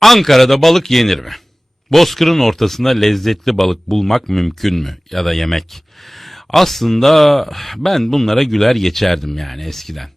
Ankara'da balık yenir mi? Bozkır'ın ortasında lezzetli balık bulmak mümkün mü? Ya da yemek. Aslında ben bunlara güler geçerdim yani eskiden.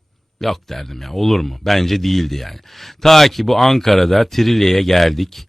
Yok derdim ya olur mu? Bence değildi yani. Ta ki bu Ankara'da Trilya'ya geldik.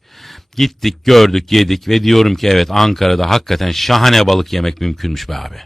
Gittik gördük yedik ve diyorum ki evet Ankara'da hakikaten şahane balık yemek mümkünmüş be abi.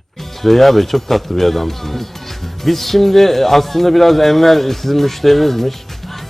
Süreyya Bey çok tatlı bir adamsınız. Biz şimdi aslında biraz Enver sizin müşterinizmiş.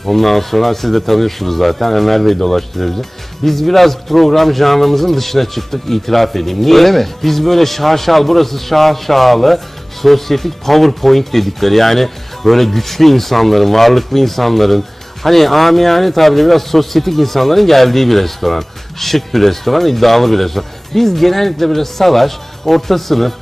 Ondan sonra siz de tanıyorsunuz zaten. Enver Bey dolaştırıyor bizi. Biz biraz program janrımızın dışına çıktık itiraf edeyim. Niye? Öyle mi? Biz böyle şaşal, burası şaşalı, sosyetik powerpoint dedikleri yani böyle güçlü insanların, varlıklı insanların hani amiyane tabiri biraz sosyetik insanların geldiği bir restoran. Şık bir restoran, iddialı bir restoran. Biz genellikle böyle salaş, orta sınıf,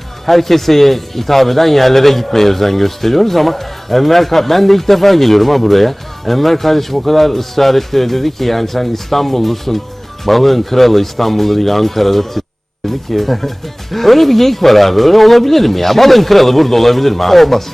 herkese hitap eden yerlere gitmeye özen gösteriyoruz ama Enver ben de ilk defa geliyorum ha buraya. Enver kardeşim o kadar ısrar etti ve dedi ki yani sen İstanbullusun. Balığın kralı İstanbul'da değil Ankara'da dedi ki öyle bir geyik var abi öyle olabilir mi ya? Balığın kralı burada olabilir mi abi? Olmaz.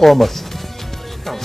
Ee, Olmaz.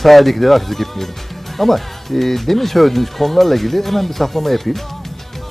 Sahadekileri haksızlık etmeyelim. Ama e, demin söylediğiniz konularla ilgili hemen bir saflama yapayım.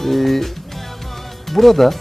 E, burada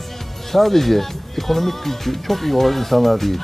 sadece ekonomik gücü çok iyi olan insanlar değil.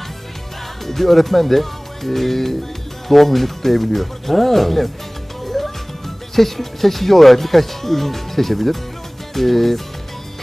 E, Bir öğretmen de e, doğum günü kutlayabiliyor. Ha. Seç, seçici olarak birkaç ürün seçebilir. Ee,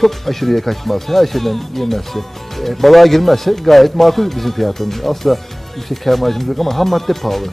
çok aşırıya kaçmaz, her şeyden yemezse, e, balığa girmezse gayet makul bizim fiyatımız. Asla yüksek marjımız yok ama ham madde pahalı.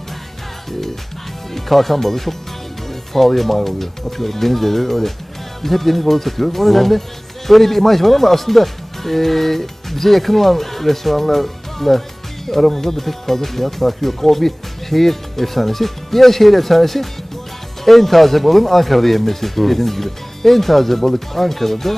Ee, kalkan balığı çok e, pahalıya mal oluyor. Atıyorum deniz evi öyle. Biz hep deniz balığı satıyoruz. O nedenle böyle bir imaj var ama aslında e, bize yakın olan restoranlarla aramızda da pek fazla fiyat farkı yok. O bir şehir efsanesi. Diğer şehir efsanesi en taze balığın Ankara'da yenmesi dediğiniz gibi. En taze balık Ankara'da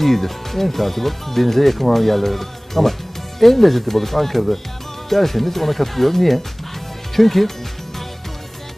değildir. En taze balık denize yakın olan yerlerdedir. Ama en lezzetli balık Ankara'da derseniz ona katılıyorum. Niye? Çünkü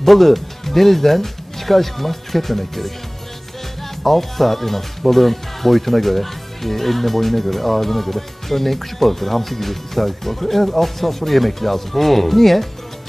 balığı denizden çıkar çıkmaz tüketmemek gerekir. 6 saat en az balığın boyutuna göre, eline boyuna göre, ağırlığına göre. Örneğin küçük balıkları, hamsi gibi, istavrit balıkları en az 6 saat sonra yemek lazım. Hmm. Niye?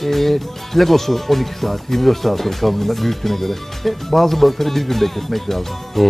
E, legosu 12 saat, 24 saat sonra kalınlığına, büyüklüğüne göre. E, bazı balıkları bir gün bekletmek lazım. Hmm.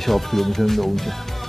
5-6 kilonun üzerinde olunca.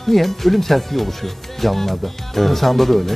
Niye? Ölüm sertliği oluşuyor canlılarda. Evet. İnsanda da öyle.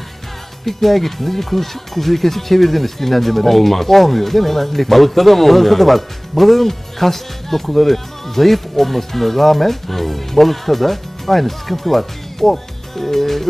Pikniğe gittiniz, bir kuzu, kuzuyu kesip çevirdiniz dinlendirmeden. Olmaz. Olmuyor değil mi? Hemen lif- Balıkta da mı olmuyor? Balıkta da var. Balığın kas dokuları zayıf olmasına rağmen Hmm. balıkta da aynı sıkıntı var. O e,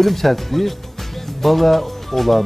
ölüm sertliği balığa olan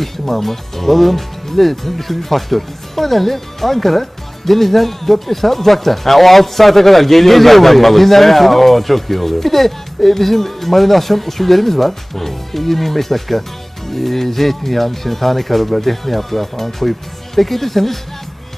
ihtimamı, balığın lezzetini düşürücü faktör. O nedenle Ankara denizden 4-5 saat uzakta. Ha, o 6 saate kadar geliyor, Geliyor zaten buraya, balık. dinlenmiş oluyor. o çok iyi oluyor. Bir de e, bizim marinasyon usullerimiz var. E, 20-25 dakika e, zeytinyağının içine tane karabiber, defne yaprağı falan koyup bekletirseniz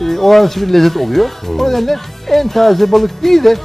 e, olağanüstü bir lezzet oluyor. O nedenle en taze balık değil de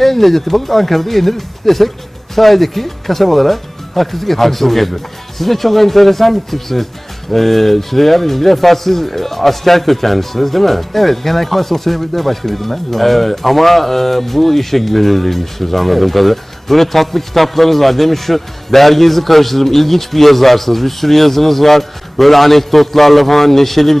en lezzetli balık Ankara'da yenir desek sahildeki kasabalara haksızlık etmiş Haksızlık. Siz de çok enteresan bir tipsiniz. Ee, Süreyya Beyciğim bir defa siz e, asker kökenlisiniz değil mi? Evet, Genelkurmay Sosyal Birlikler Başkanıydım ben. zamanlar. Evet, ama e, bu işe gönüllüymüşsünüz anladığım kadarıyla. Böyle tatlı kitaplarınız var. Demin şu derginizi karıştırdım. İlginç bir yazarsınız. Bir sürü yazınız var. Böyle anekdotlarla falan neşeli bir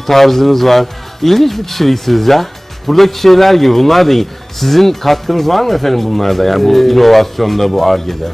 tarzınız var. İlginç bir kişiliksiniz ya. Buradaki şeyler gibi bunlar da iyi. Sizin katkınız var mı efendim bunlarda? Yani bu Ee, inovasyonda, bu argede.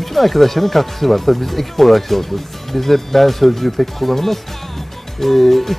Bütün arkadaşların katkısı var. Tabii biz ekip olarak çalışıyoruz. Bizde ben sözcüğü pek kullanılmaz.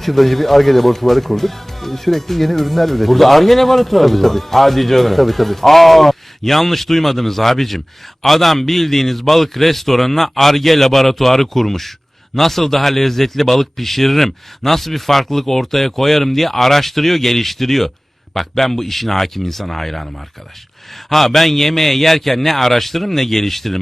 3 yıl önce bir ARGE laboratuvarı kurduk. Ee, sürekli yeni ürünler üretiyoruz. Burada arge laboratuvarı Tabii, var. tabii. Hadi canım. Tabii tabii. Aa, Yanlış duymadınız abicim. Adam bildiğiniz balık restoranına arge laboratuvarı kurmuş. Nasıl daha lezzetli balık pişiririm, nasıl bir farklılık ortaya koyarım diye araştırıyor, geliştiriyor. Bak ben bu işin hakim insana hayranım arkadaş. Ha ben yemeğe yerken ne araştırırım ne geliştiririm.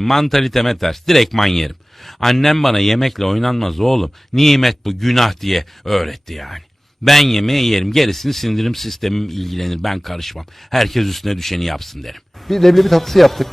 Mantaliteme ters. Direktman yerim. Annem bana yemekle oynanmaz oğlum. Nimet bu günah diye öğretti yani. Ben yemeği yerim gerisini sindirim sistemim ilgilenir ben karışmam. Herkes üstüne düşeni yapsın derim. Bir leblebi tatlısı yaptık.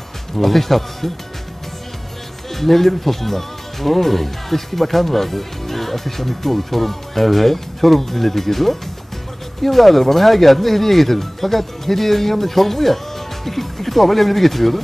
Ateş tatlısı. Leblebi tosunlar. Hmm, Eski bakan vardı. e, Ateş Amiklioğlu Çorum. evet. Çorum milletvekili o. Yıllardır bana her geldiğinde hediye getirir. Fakat hediyelerin yanında Çorumlu ya. iki, iki torba leblebi getiriyordu.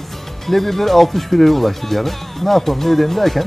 Leblebiler 60 kiloya ulaştı bir ara. Ne yapalım ne edelim derken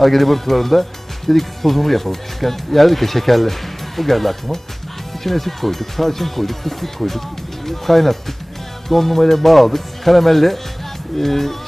Arge laboratuvarında dedik tozunu yapalım. Küçükken yerdik ya şekerli. O geldi aklıma. İçine süt koyduk, tarçın koyduk, fıstık koyduk, kaynattık. Dondurmayla bağladık. Karamelle e,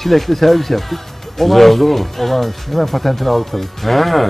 çilekle servis yaptık. Güzel oldu mu? Olağanüstü. Hemen patentini aldık tabii. Ha.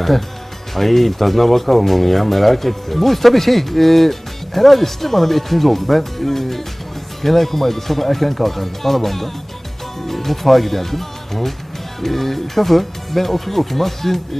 Ay tadına bakalım onu ya merak ettim. Bu tabii şey, e, herhalde sizin de bana bir etkiniz oldu. Ben e, genel kumayda sabah erken kalkardım arabamda. E, mutfağa giderdim. Hı. E, şoför, ben oturur oturmaz sizin e,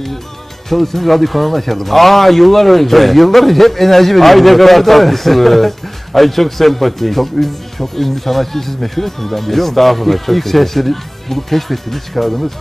çalıştığınız radyo kanalını açardım. Aa yıllar önce. Tabii, yıllar önce hep enerji veriyordu. Ay ne kadar tatlısınız. Ay çok sempatik. Çok ünlü, çok ünlü sanatçı siz meşhur ettiniz ben biliyorum. Estağfurullah, İlk, çok ilk sesleri bulup keşfettiğiniz, çıkardığınız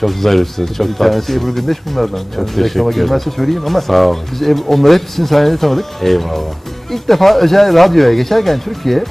Çok zarifsiniz. bir Çok tanesi tatlısınız. Ebru Gündeş bunlardan. Yani teşekkür reklama ederim. girmezse söyleyeyim ama Sağ olun. biz Ebru- onları hep sizin sayenizde tanıdık. Eyvallah. İlk defa özel radyoya geçerken Türkiye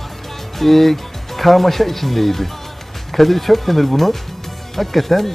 e, karmaşa içindeydi. Kadir Çöpdemir bunu hakikaten e,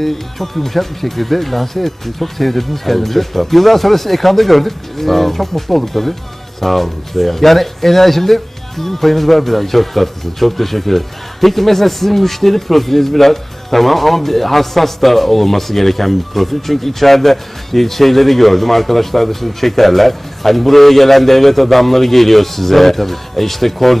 çok yumuşak bir şekilde lanse etti. Çok sevdirdiniz kendinizi. çok tatlı. Yıllar sonra sizi ekranda gördük. E, Sağ olun. çok mutlu olduk tabii. Sağ olun Süreyya. Yani enerjimde bizim payımız var biraz. Çok tatlısın. Çok teşekkür ederim. Peki mesela sizin müşteri profiliniz biraz tamam ama hassas da olması gereken bir profil. Çünkü içeride e, şeyleri gördüm. Arkadaşlar da şimdi çekerler. Hani buraya gelen devlet adamları geliyor size. Tabii, tabii. E İşte kor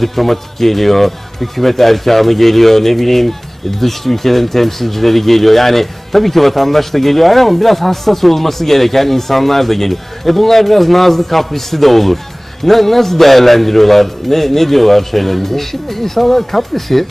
diplomatik geliyor. Hükümet erkanı geliyor. Ne bileyim e, dış ülkelerin temsilcileri geliyor. Yani tabii ki vatandaş da geliyor ama biraz hassas olması gereken insanlar da geliyor. E bunlar biraz nazlı kaprisli de olur. Na- nasıl değerlendiriyorlar? Ne ne diyorlar şeylerinizi? Şimdi insanlar kaprisi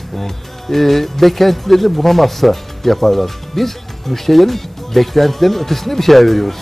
e, beklentilerini bulamazsa yaparlar. Biz müşterilerin beklentilerinin ötesinde bir şeyler veriyoruz.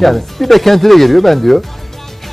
Yani bir beklentiyle geliyor ben diyor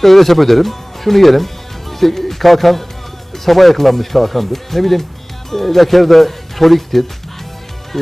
öyle hesap öderim, şunu yerim. İşte kalkan sabah yakılanmış kalkandır. Ne bileyim e, lakerda toliktir. E,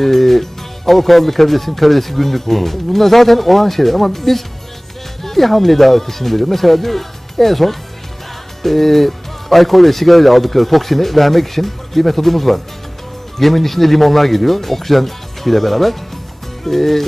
avokadolu karidesin karidesi günlük. Bunlar zaten olan şeyler ama biz bir hamle daha ötesini veriyoruz. Mesela diyor en son e, alkol ve sigara ile aldıkları toksini vermek için bir metodumuz var. Geminin içinde limonlar geliyor. Oksijen tüpüyle beraber. E,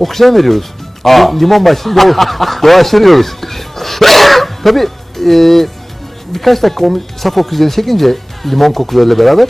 oksijen veriyoruz. Aa. Li- Limon başını doğ- doğaçlıyoruz. Tabii e, birkaç dakika onu saf oksijeni çekince limon kokularıyla beraber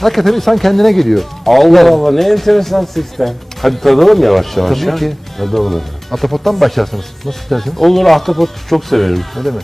hakikaten insan kendine geliyor. Allah Yani- Allah ne enteresan sistem. Hadi tadalım yavaş yavaş Tabii ya. ki. Tadalım. Atapottan mı başlarsınız? Nasıl istersiniz? Olur ahtapot çok severim. Öyle mi?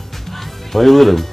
Bayılırım.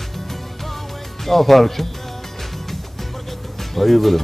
Al Faruk'cum. Bayılırım.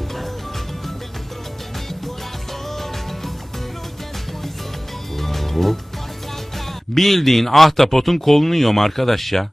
Bildiğin ahtapotun kolunu yiyorum arkadaş ya.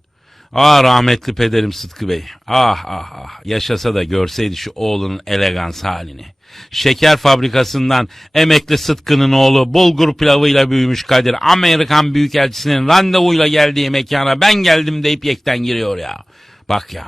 Ah rahmetli pederim Sıtkı Bey. Ah ah ah. Yaşasa da görseydi şu oğlunun elegans halini. Şeker fabrikasından emekli Sıtkı'nın oğlu bulgur pilavıyla büyümüş Kadir Amerikan Büyükelçisi'nin randevuyla geldiği mekana ben geldim deyip yekten giriyor ya. Bak ya.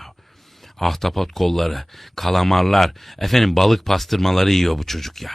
Ahtapot kolları, kalamarlar, efendim balık pastırmaları yiyor bu çocuk ya.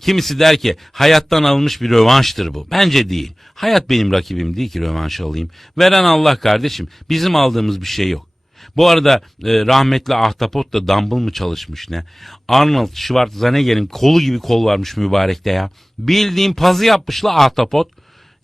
Kimisi der ki hayattan alınmış bir rövanştır bu. Bence değil. Hayat benim rakibim değil ki rövanş alayım. Veren Allah kardeşim. Bizim aldığımız bir şey yok. Bu arada e, rahmetli Ahtapot da dumbbell mı çalışmış ne? Arnold Schwarzenegger'in kolu gibi kol varmış mübarekte ya. Bildiğin pazı yapmışla Ahtapot.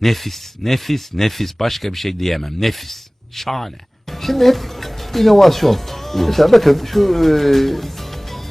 Nefis, nefis, nefis. Başka bir şey diyemem. Nefis. Şahane. Şimdi hep inovasyon. Mesela bakın şu e,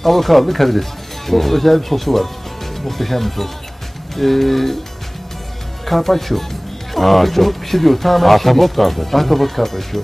avokadolu karides. Çok özel bir sosu var. Muhteşem bir sos. E, carpaccio. Çok Aa, çok. bunu pişiriyor. Tamamen Ahtapot carpaccio. Ahtapot carpaccio.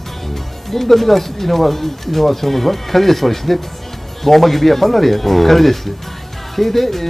Bunda biraz inova, inovasyonumuz var. Karides var içinde. Dolma gibi yaparlar ya. Karidesli. Şeyde e,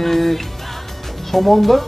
somonda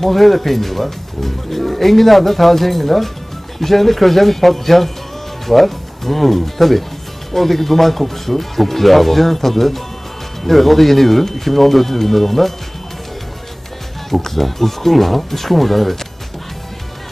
mozzarella peyniri var. E, enginarda taze enginar. Üzerinde közlenmiş patlıcan var. Hmm, Tabii. Oradaki duman kokusu, Çok güzel bu. patlıcanın tadı. Evet o da yeni ürün. 2014 ürünleri onlar. Çok güzel. Uskun mu ha? Üsküdar'dan evet.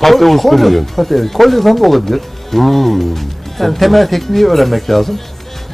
Hatta Kol- kolye- bugün. Hatta evet. Kolyazan da olabilir. Hmm, Yani temel tekniği öğrenmek lazım.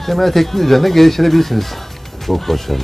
Temel tekniği üzerinde geliştirebilirsiniz. çok başarılı.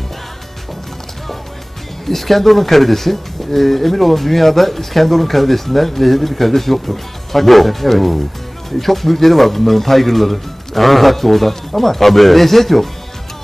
İskenderun karidesi. E, emin olun dünyada İskenderun karidesinden lezzetli bir karides yoktur. Hakikaten. Bu. Evet. Hmm. E, çok büyükleri var bunların, tigerları. Ha. Uzak doğuda. Ama Tabii. lezzet yok.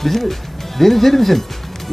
Bizim denizlerimizin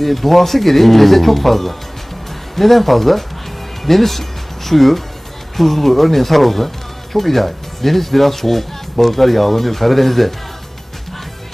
e, doğası gereği Hmm. lezzet çok fazla. Neden fazla? Deniz suyu tuzlu, örneğin Saros'da çok ideal. Deniz biraz soğuk, balıklar yağlanıyor Karadeniz'de.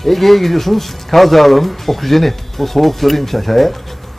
Ege'ye gidiyorsunuz, Kaz Dağları'nın oksijeni, o soğuk suları inmiş aşağıya.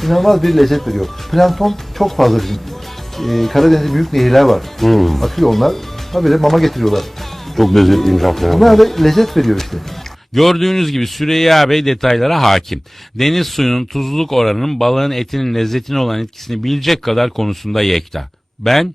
İnanılmaz bir lezzet veriyor. Plankton çok fazla bizim. Ee, Karadeniz'de büyük nehirler var. Hmm, Akıyor onlar. Habire mama getiriyorlar. çok lezzetliymiş hakikaten. Bunlar da lezzet veriyor işte. Gördüğünüz gibi Süreyya Bey detaylara hakim. Deniz suyunun tuzluluk oranının balığın etinin lezzetine olan etkisini bilecek kadar konusunda yekta. Ben?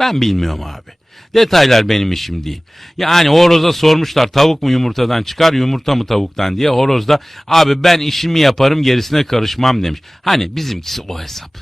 Ben bilmiyorum abi. Detaylar benim işim değil. Yani horoza sormuşlar tavuk mu yumurtadan çıkar yumurta mı tavuktan diye. Horoz da abi ben işimi yaparım gerisine karışmam demiş. Hani bizimkisi o hesap.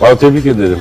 Valla tebrik ederim.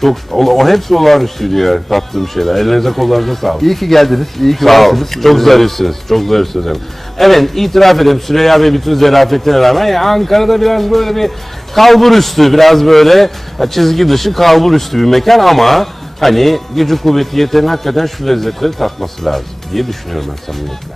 Çok, o, o hepsi olağanüstüydü ya tattığım şeyler. Ellerinize kollarınıza sağlık. İyi ki geldiniz. İyi ki Sağ olun. varsınız. Çok Ee, zarifsiniz. Çok zarifsiniz. efendim. Evet itiraf edelim Süreyya Bey bütün zarafetine rağmen ya Ankara'da biraz böyle bir kalbur üstü biraz böyle ha, çizgi dışı kalbur üstü bir mekan ama hani gücü kuvveti yeterin hakikaten şu lezzetleri tatması lazım diye düşünüyorum ben samimiyetle.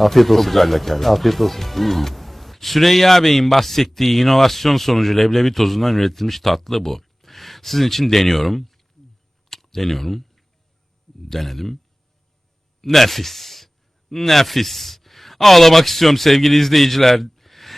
Afiyet Çok olsun. güzel laker. Afiyet olsun. Süreyya Bey'in bahsettiği inovasyon sonucu leblebi tozundan üretilmiş tatlı bu. Sizin için deniyorum. Deniyorum. Denedim. Nefis. Nefis. Ağlamak istiyorum sevgili izleyiciler.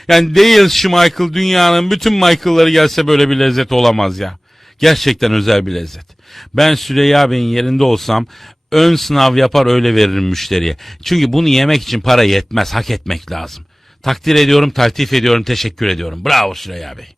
Yani değil Schmeichel dünyanın bütün Michael'ları gelse böyle bir lezzet olamaz ya. Gerçekten özel bir lezzet. Ben Süreyya Bey'in yerinde olsam ön sınav yapar öyle veririm müşteriye. Çünkü bunu yemek için para yetmez hak etmek lazım. Takdir ediyorum, taltif ediyorum, teşekkür ediyorum. Bravo Süreyya Bey.